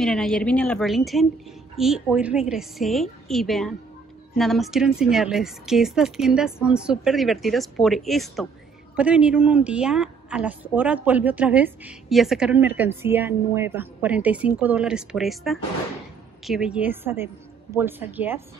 Miren, ayer vine a la Burlington y hoy regresé y vean, nada más quiero enseñarles que estas tiendas son súper divertidas por esto. Puede venir uno un día, a las horas vuelve otra vez y ya sacaron mercancía nueva. 45 dólares por esta. Qué belleza de bolsa Guess.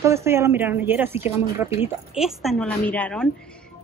Todo esto ya lo miraron ayer, así que vamos rapidito. Esta no la miraron.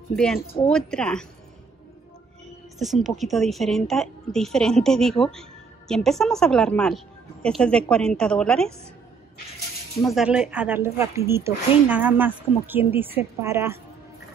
Vean, otra. Esta es un poquito diferente, diferente digo. Y empezamos a hablar mal. Esta es de 40 dólares. Vamos a darle, a darle rapidito, ¿ok? Nada más como quien dice para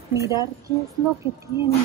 mirar qué es lo que tiene.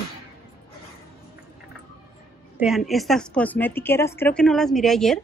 Vean, estas cosméticas creo que no las miré ayer.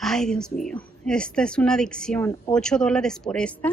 Ay, Dios mío. Esta es una adicción. 8 dólares por esta.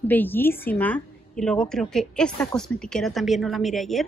Bellísima. Y luego creo que esta cosmetiquera también no la miré ayer.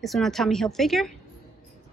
Es una Tommy Hilfiger.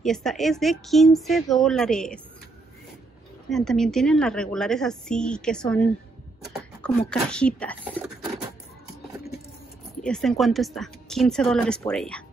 Y esta es de 15 dólares. También tienen las regulares así que son como cajitas. ¿Esta en cuánto está? 15 dólares por ella.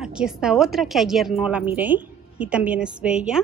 Aquí está otra que ayer no la miré. Y también es bella.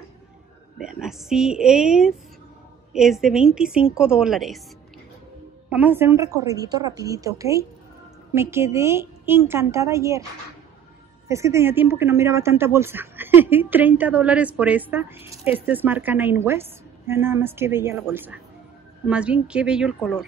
Vean, así es. Es de 25 dólares. Vamos a hacer un recorridito rapidito, ¿ok? Me quedé encantada ayer. Es que tenía tiempo que no miraba tanta bolsa. 30 dólares por esta. Esta es marca Nine West. Vean nada más qué bella la bolsa. Más bien qué bello el color.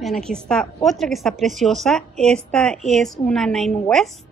Vean, aquí está otra que está preciosa. Esta es una Nine West.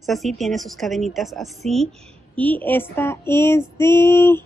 Es así, tiene sus cadenitas así. Y esta es de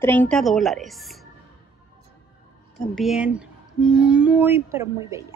30 dólares. También muy, pero muy bella.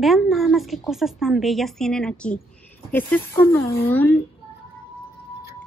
Vean nada más qué cosas tan bellas tienen aquí. Este es como un,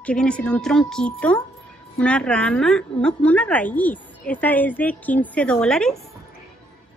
que viene siendo un tronquito, una rama, no, como una raíz. Esta es de 15 dólares.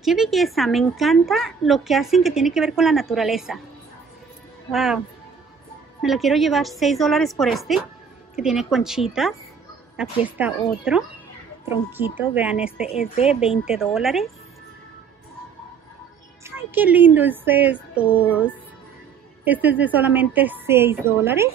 ¡Qué belleza! Me encanta lo que hacen que tiene que ver con la naturaleza. ¡Wow! Me lo quiero llevar 6 dólares por este, que tiene conchitas. Aquí está otro tronquito. Vean, este es de 20 dólares. ¡Ay, qué lindos estos! Este es de solamente 6 dólares.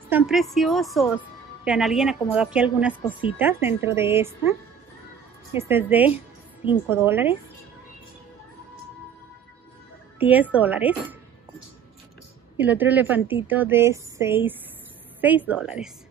Están preciosos. Vean, alguien acomodó aquí algunas cositas dentro de esta. Este es de 5 dólares. 10 dólares. Y el otro elefantito de 6, 6 dólares.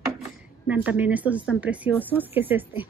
Vean, también estos están preciosos. ¿Qué es este?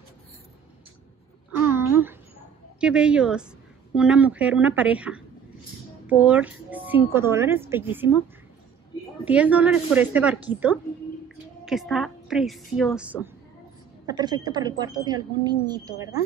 ¡Oh! ¡Qué bellos! Una mujer, una pareja. Por 5 dólares. Bellísimo. 10 dólares por este barquito. Que está precioso. Está perfecto para el cuarto de algún niñito, ¿verdad?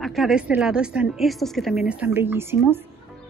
Acá de este lado están estos que también están bellísimos.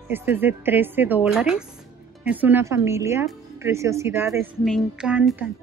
Este es de 13 dólares. Es una familia, preciosidades, me encantan.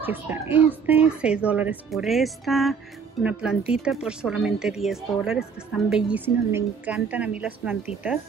Aquí está este, 6 dólares por esta. Una plantita por solamente 10 dólares, que están bellísimas, me encantan a mí las plantitas.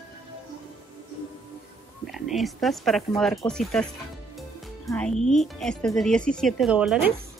Vean estas para acomodar cositas ahí. Este es de 17 dólares.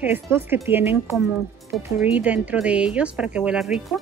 Estos que tienen como potpourri dentro de ellos para que huela rico.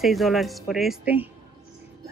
6 dólares por este.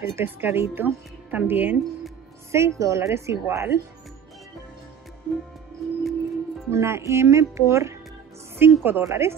El pescadito también. 6 dólares igual. Una M por 5 dólares.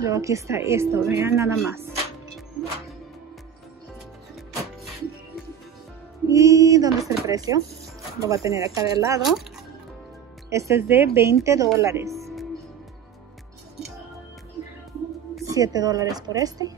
Luego aquí está esto vean nada más. Y ¿dónde está el precio? lo va a tener acá de lado. Este es de 20 dólares 7 dólares por este.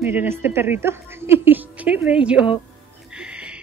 Miren este perrito. ¡Qué bello!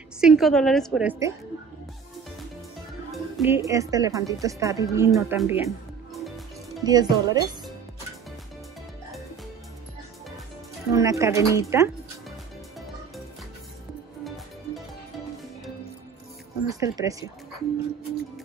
5 dólares por este. Y este elefantito está divino también. 10 dólares. Una cadenita. ¿Dónde está el precio?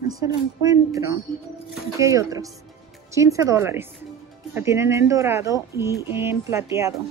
No se lo encuentro. Aquí hay otros. 15 dólares. La tienen en dorado y en plateado.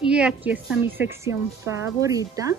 Y aquí está mi sección favorita.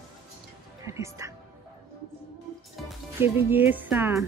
Aquí está. ¡Qué belleza!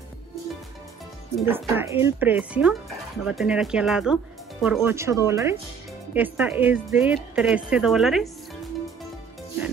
¿Dónde está el precio? Lo va a tener aquí al lado por 8 dólares. Esta es de 13 dólares.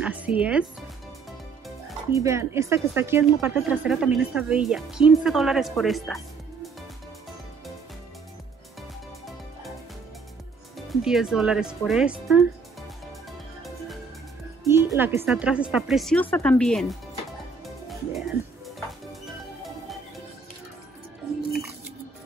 así es. Y vean, esta que está aquí en la parte trasera también está bella. 15 dólares por estas. 10 dólares por esta. Y la que está atrás está preciosa también. Vean.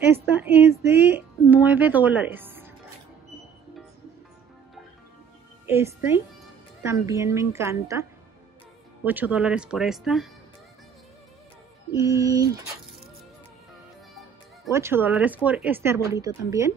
Esta es de 9 dólares. Este también me encanta. 8 dólares por esta. Y 8 dólares por este arbolito también.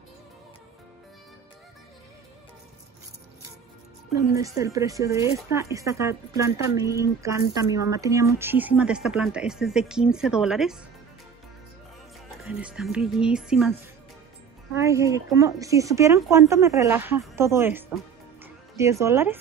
¿Dónde está el precio de esta? Esta planta me encanta. Mi mamá tenía muchísima de esta planta. Esta es de 15 dólares. Están bellísimas. Ay, ay, como si supieran cuánto me relaja todo esto. 10 dólares.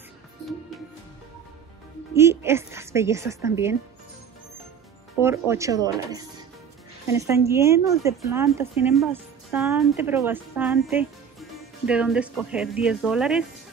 Y estas bellezas también por 8 dólares. Están llenos de plantas, tienen bastante, pero bastante de dónde escoger. 10 dólares.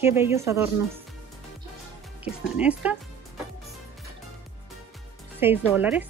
Qué bellos adornos. Aquí están estas. 6 dólares.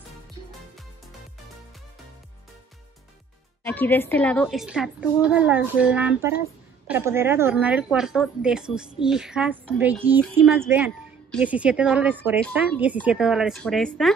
Aquí de este lado están todas las lámparas para poder adornar el cuarto de sus hijas bellísimas. Vean, 17 dólares por esta, 17 dólares por esta.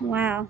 Wow.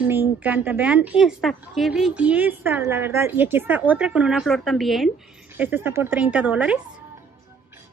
Me encanta. Vean esta, qué belleza, la verdad. Y aquí está otra con una flor también. Esta está por 30 dólares.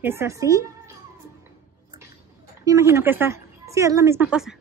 Es así. Me imagino que está, sí, es la misma cosa.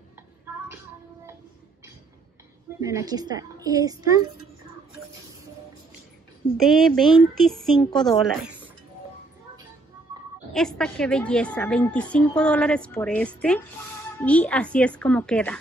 Ven, aquí está esta. De 25 dólares. Esta qué belleza. 25 dólares por este. Y así es como queda.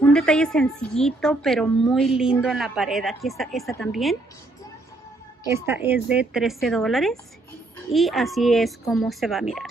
Un detalle sencillito, pero muy lindo en la pared. Aquí está esta también. Esta es de 13 dólares. Y así es como se va a mirar.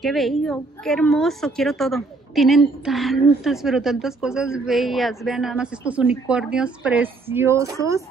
Qué bello, qué hermoso. Quiero todo. Tienen tantas, pero tantas cosas bellas. Vean nada más estos unicornios preciosos.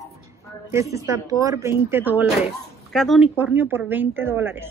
Este está por 20 dólares. Cada unicornio por 20 dólares.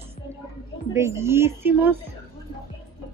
Bellísimos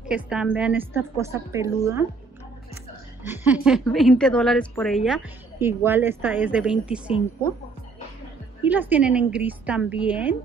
que están. Vean esta cosa peluda. 20 dólares por ella. Igual esta es de 25. Y las tienen en gris también.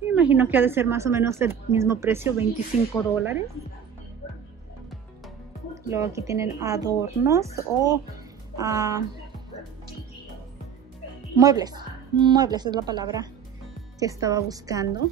Me imagino que ha de ser más o menos el mismo precio, 25 dólares. Luego aquí tienen adornos o uh, muebles. Muebles es la palabra que estaba buscando.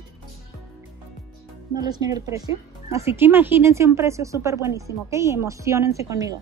No les miro el precio. Así que imagínense un precio súper buenísimo, ¿ok? Y emocionense conmigo.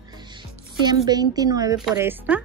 129 por esta.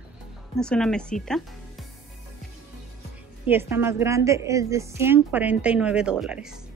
Es una mesita. Y esta más grande es de 149 dólares.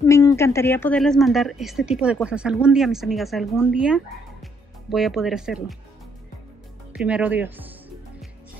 me encantaría poderles mandar este tipo de cosas. Algún día, mis amigas, algún día voy a poder hacerlo. Primero Dios.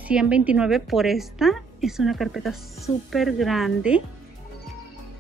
129 por esta. Es una carpeta súper grande.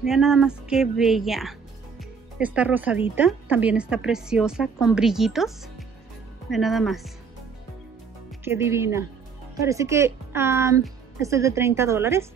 Vean nada más qué bella. Esta rosadita también está preciosa con brillitos. Vean nada más. Qué divina. Parece que esto es de 30 dólares.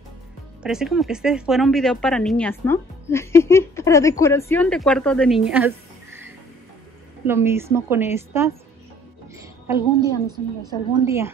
Parece como que este fuera un video para niñas, ¿no? para decoración de cuartos de niñas. Lo mismo con estas. Algún día, mis amigos, algún día.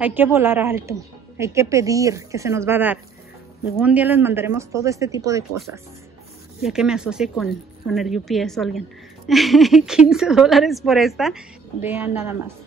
Hay que volar alto. Hay que pedir que se nos va a dar. Algún día les mandaremos todo este tipo de cosas. Ya que me asocie con, con el UPS o alguien. 15 dólares por esta. Vean nada más.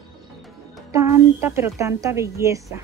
Tanta, pero tanta belleza.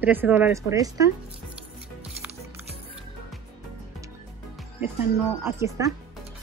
13 dólares por esta. Esta no, aquí está.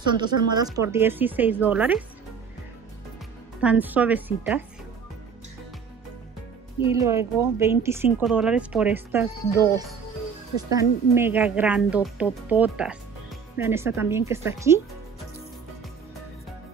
Son dos almohadas por 16 dólares. Tan suavecitas. Y luego 25 dólares por estas dos. están mega grandotototas. Vean esta también que está aquí.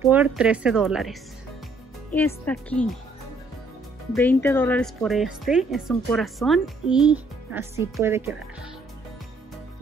Por 13 dólares. Esta aquí. 20 dólares por este. Es un corazón y así puede quedar.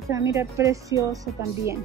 O sea, mira, precioso también.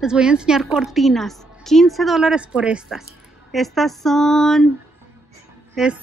Les voy a enseñar cortinas. 15 dólares por estas. Estas son... Es,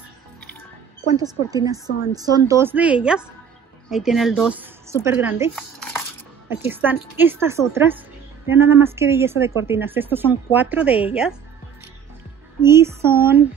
¿Cuántas cortinas son? Son dos de ellas. Ahí tiene el dos súper grande. Aquí están estas otras. Vean nada más qué belleza de cortinas. Estos son cuatro de ellas. Y son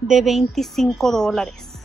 de 25 dólares.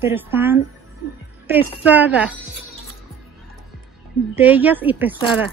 Pero están pesadas. De ellas y pesadas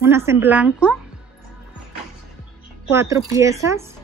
unas en blanco, cuatro piezas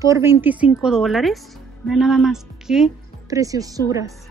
por 25 dólares. Vean nada más qué preciosuras.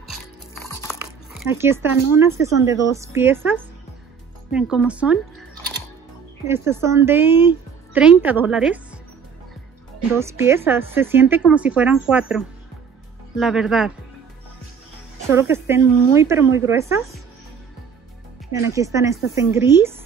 Aquí están unas que son de dos piezas. Ven cómo son. Estas son de 30 dólares. Dos piezas. Se siente como si fueran cuatro. La verdad. Solo que estén muy pero muy gruesas. Vean, aquí están estas en gris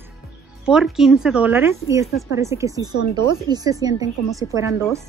por 15 dólares y estas parece que sí son dos y se sienten como si fueran dos.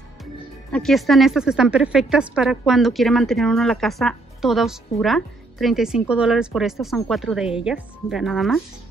Aquí están estas que están perfectas para cuando quiere mantener uno la casa toda oscura. 35 dólares por estas, son cuatro de ellas, vean nada más.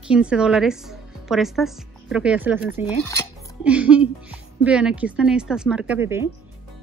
15 dólares por estas, creo que ya se las enseñé. vean, aquí están estas marca bebé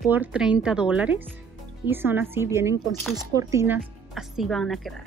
por 30 dólares y son así, vienen con sus cortinas, así van a quedar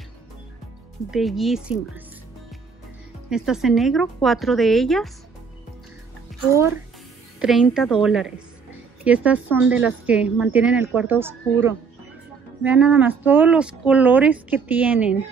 bellísimas. Estas en negro, cuatro de ellas por 30 dólares. Y estas son de las que mantienen el cuarto oscuro. Vean nada más todos los colores que tienen.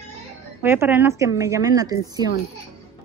Voy a parar en las que me llamen la atención.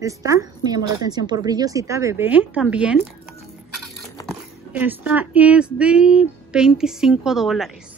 Esta me llamó la atención por brillosita bebé también. Esta es de 25 dólares.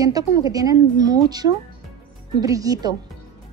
siento como que tienen mucho brillito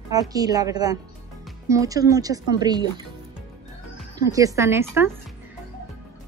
aquí, la verdad. Muchos, muchos con brillo. Aquí están estas.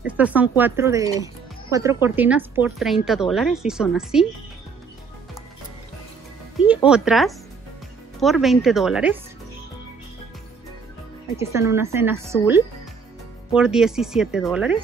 Estas son cuatro de cuatro cortinas por 30 dólares y son así. Y otras por 20 dólares. Aquí están unas en azul por 17 dólares.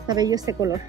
Está bello este color.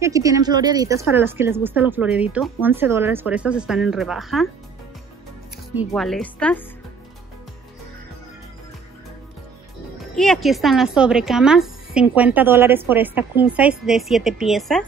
Y aquí tienen floreaditas para las que les gusta lo floreadito. 11 dólares por estas están en rebaja. Igual estas. Y aquí están las sobrecamas. 50 dólares por esta queen size de 7 piezas.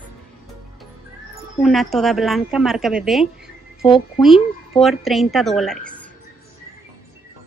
Una toda blanca, marca bebé. Full queen por 30 dólares.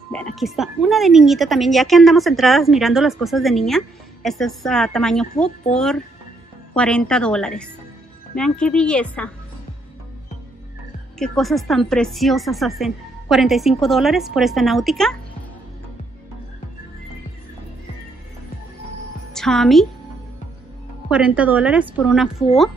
Vean, aquí está una de niñita también. Ya que andamos entradas mirando las cosas de niña. Este es a tamaño full por 40 dólares. Vean qué belleza. Qué cosas tan preciosas hacen. 45 dólares por esta náutica. Tommy. 40 dólares por una FUO.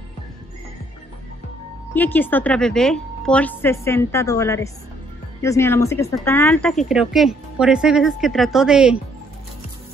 Y aquí está otra bebé por 60 dólares. Dios mío, la música está tan alta que creo que por eso hay veces que trato de,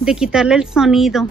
de quitarle el sonido.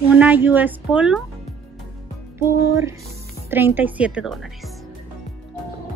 Una US Polo por 37 dólares.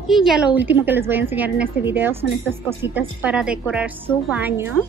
Y ya lo último que les voy a enseñar en este video son estas cositas para decorar su baño.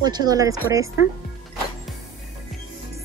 8 dólares por esta.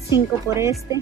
5 por este.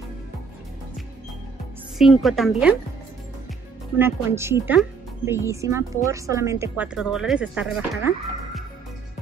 5 también. Una conchita bellísima por solamente 4 dólares. Está rebajada.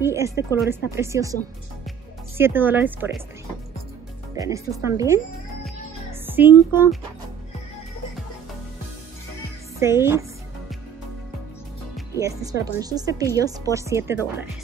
Y este color está precioso. 7 dólares por este. Vean estos también. 5, 6 y este es para poner sus cepillos por 7 dólares.